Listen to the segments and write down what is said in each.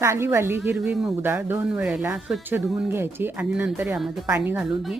सालीवाली हिरवी मूग दोन वेळेला स्वच्छ धुवून घ्यायची आणि नंतर यामध्ये पाणी घालून ही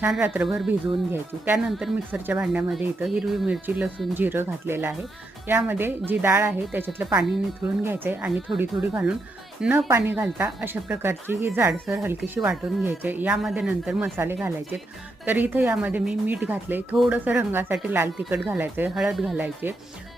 छान रात्रभर भिजवून घ्यायची. त्यानंतर मिक्सरच्या भांड्यामध्ये इथं हिरवी मिरची लसूण जिरं घातलेलं आहे. यामध्ये जी डाळ आहे त्याच्यातलं पाणी निथळून घ्यायचं आहे आणि थोडी थोडी घालून न पाणी घालता अशा प्रकारची ही जाडसर हलकीशी वाटून घ्यायची यामध्ये नंतर मसाले घालायचे तर इथं यामध्ये मी मीठ घातले थोडंसं रंगासाठी लाल तिखट घालायचं आहे हळद घालायचे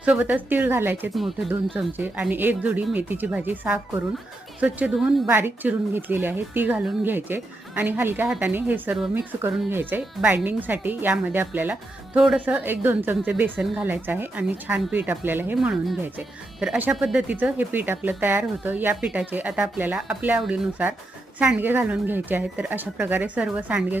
सोबतच तीळ घालायचे मोठे दोन चमचे आणि एक जोडी मेथीची भाजी साफ करून स्वच्छ धुवून बारीक चिरून घेतलेली आहे. ती घालून घ्यायचे आणि हलक्या हाताने हे सर्व मिक्स करून घ्यायचे. बाइंडिंगसाठी यामध्ये आपल्याला थोडंसं एक दोन चमचे बेसन घालायचं आहे आणि छान पीठ आपल्याला हे मळून घ्यायचे. तर अशा पद्धतीचं हे पीठ आपलं तयार होतं. या पिठाचे आता आपल्याला आपल्या आवडीनुसार सांडगे घालून घ्यायचे आहेत. तर अशा प्रकारे सर्व सांडगे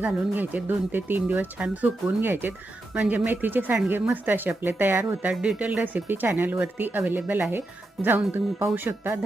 घालून घ्यायचे. दोन ते तीन दिवस छान सुकवून घ्यायचे म्हणजे मेथीचे सांडगे मस्त असे आपले तयार होतात. डिटेल रेसिपी चॅनलवरती अवेलेबल आहे. जाऊन तुम्ही पाहू शकता.